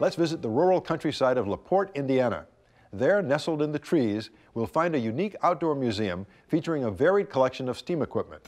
let's visit the rural countryside of LaPorte, Indiana. There, nestled in the trees, we'll find a unique outdoor museum featuring a varied collection of steam equipment.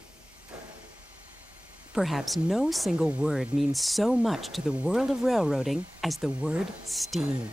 Perhaps no single word means so much to the world of railroading as the word steam.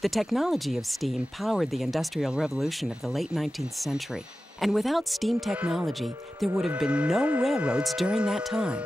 The technology of steam powered the Industrial Revolution of the late 19th century. And without steam technology, there would have been no railroads during that time.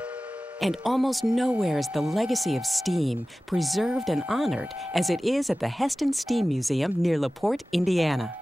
And almost nowhere is the legacy of steam preserved and honored as it is at the Hesston Steam Museum near LaPorte, Indiana.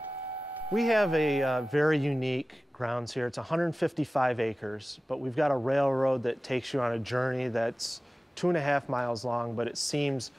We have a uh, very unique grounds here. It's 155 acres, but we've got a railroad that takes you on a journey that's two and a half miles long, but it seems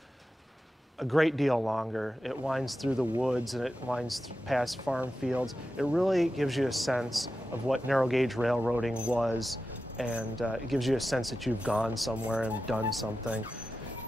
a great deal longer. It winds through the woods and it winds past farm fields. It really gives you a sense of what narrow gauge railroading was and uh, it gives you a sense that you've gone somewhere and done something.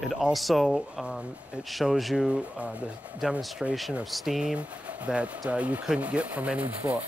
It also um, it shows you uh, the demonstration of steam that uh, you couldn't get from any book.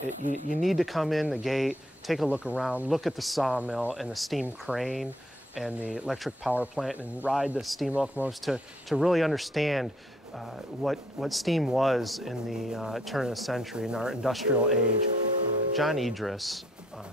It, you, you need to come in the gate, take a look around, look at the sawmill and the steam crane and the electric power plant and ride the steam locomotives to, to really understand uh, what, what steam was in the uh, turn of the century, in our industrial age. Uh, John Idris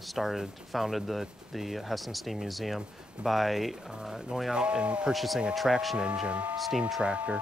started, founded the, the Hesston Steam Museum by uh, going out and purchasing a traction engine, steam tractor.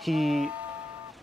He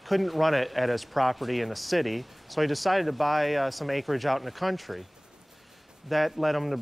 couldn't run it at his property in the city, so he decided to buy uh, some acreage out in the country. That led him to,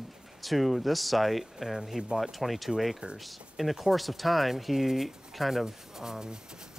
to this site, and he bought 22 acres. In the course of time, he kind of um,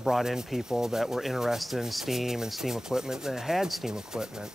brought in people that were interested in steam and steam equipment and had steam equipment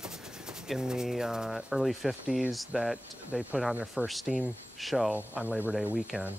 in the uh, early 50s that they put on their first steam show on Labor Day weekend.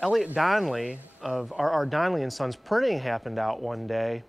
Elliot Donnelley of R.R. Donnelley and Sons Printing happened out one day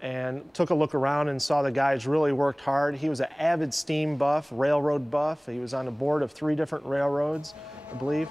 and took a look around and saw the guys really worked hard. He was an avid steam buff, railroad buff. He was on the board of three different railroads, I believe.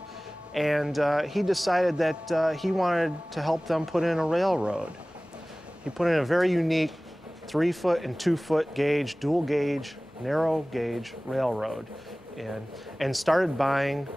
And uh, he decided that uh, he wanted to help them put in a railroad. He put in a very unique three foot and two foot gauge, dual gauge narrow gauge railroad and, and started buying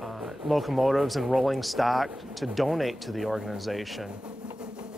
uh, locomotives and rolling stock to donate to the organization.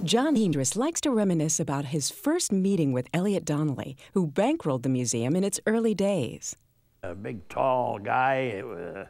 John Hendris likes to reminisce about his first meeting with Elliot Donnelley, who bankrolled the museum in its early days. A big, tall guy, uh,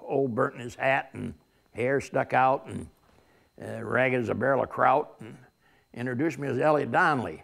old burnt in his hat and hair stuck out and uh, ragged as a barrel of kraut, and introduced me as Elliot Donnelley.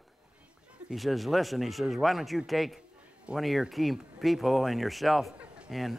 He says, listen, he says, why don't you take one of your key people and yourself and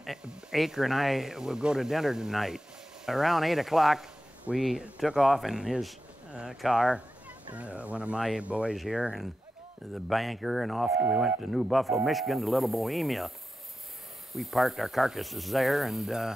Aker and I will go to dinner tonight. Around 8 o'clock, we took off in his uh, car, uh, one of my boys here, and the banker, and off we went to New Buffalo, Michigan, to Little Bohemia. We parked our carcasses there and uh,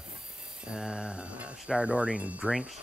uh started ordering drinks.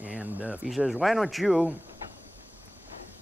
And uh, he says, why don't you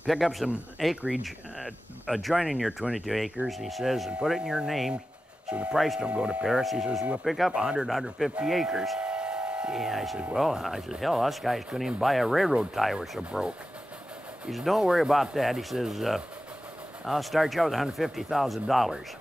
pick up some acreage uh, adjoining your 22 acres, he says, and put it in your name so the price don't go to Paris. He says, we'll pick up 100, 150 acres. Yeah, I said, well, I said, hell, us guys couldn't even buy a railroad tie, we're so broke. He says, don't worry about that. He says, uh, I'll start you out with $150,000.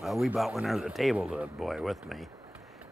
Well, we bought one under the table, the boy with me.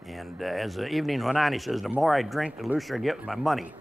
And uh, as the evening went on, he says, the more I drink, the looser I get with my money.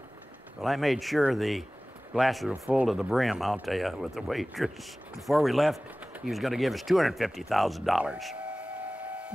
Well, I made sure the Glasses were full to the brim, I'll tell you, with the waitress. Before we left, he was going to give us $250,000.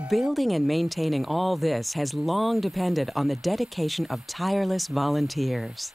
Building and maintaining all this has long depended on the dedication of tireless volunteers.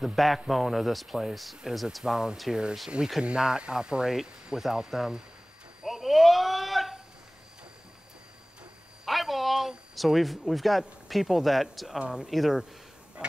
The backbone of this place is its volunteers. We could not operate without them. Aboard! Highball! So we've, we've got people that um, either uh,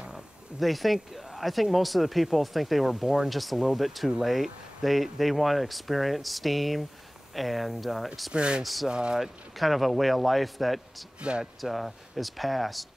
they think I think most of the people think they were born just a little bit too late. They, they want to experience steam and uh, experience uh, kind of a way of life that, that uh, is past.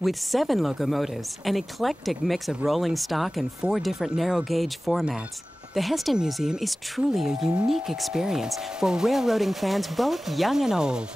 With seven locomotives, an eclectic mix of rolling stock, and four different narrow gauge formats, the Hesston Museum is truly a unique experience for railroading fans both young and old.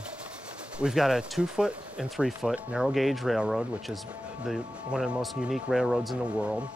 We've got a two foot and three foot narrow gauge railroad, which is the, one of the most unique railroads in the world.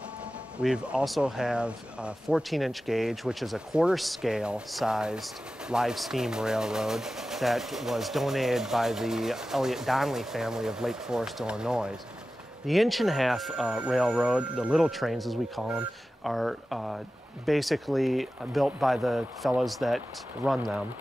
We also have a 14 inch gauge, which is a quarter scale sized live steam railroad that was donated by the Elliott Donnelley family of Lake Forest, Illinois. The inch and a half uh, railroad, the little trains as we call them, are uh, basically built by the fellows that run them.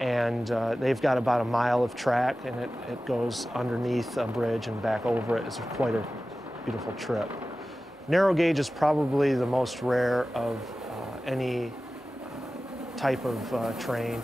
And uh, they've got about a mile of track and it, it goes underneath a bridge and back over it. It's quite a beautiful trip. Narrow gauge is probably the most rare of uh, any type of uh, train.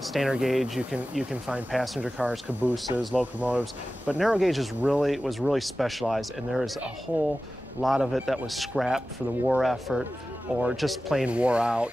Standard gauge, you can you can find passenger cars, cabooses, locomotives, but narrow gauge is really was really specialized, and there is a whole lot of it that was scrapped for the war effort or just plain wore out.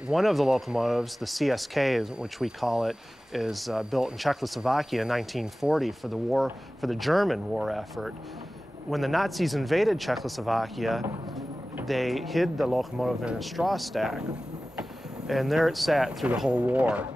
One of the locomotives, the CSK, which we call it, is uh, built in Czechoslovakia in 1940 for the war for the German war effort. When the Nazis invaded Czechoslovakia, they hid the locomotive in a straw stack, and there it sat through the whole war.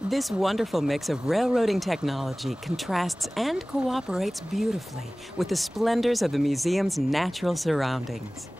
This wonderful mix of railroading technology contrasts and cooperates beautifully with the splendors of the museum's natural surroundings.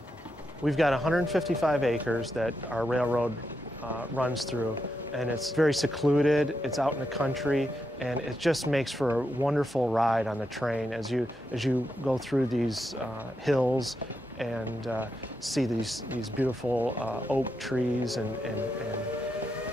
We've got 155 acres that our railroad uh, runs through, and it's very secluded, it's out in the country, and it just makes for a wonderful ride on the train as you, as you go through these uh, hills and uh, see these, these beautiful uh, oak trees and, and, and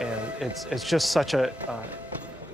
and it's it's just such a uh,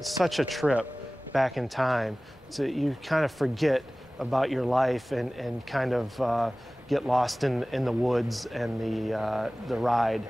such a trip back in time. So you kind of forget about your life and, and kind of uh, get lost in, in the woods and the, uh, the ride.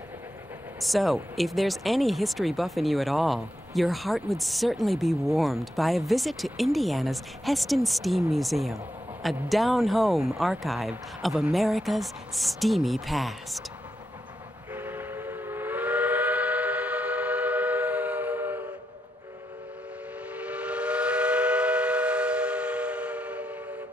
So, if there's any history buff in you at all, your heart would certainly be warmed by a visit to Indiana's Hesston Steam Museum, a down home archive of America's steamy past.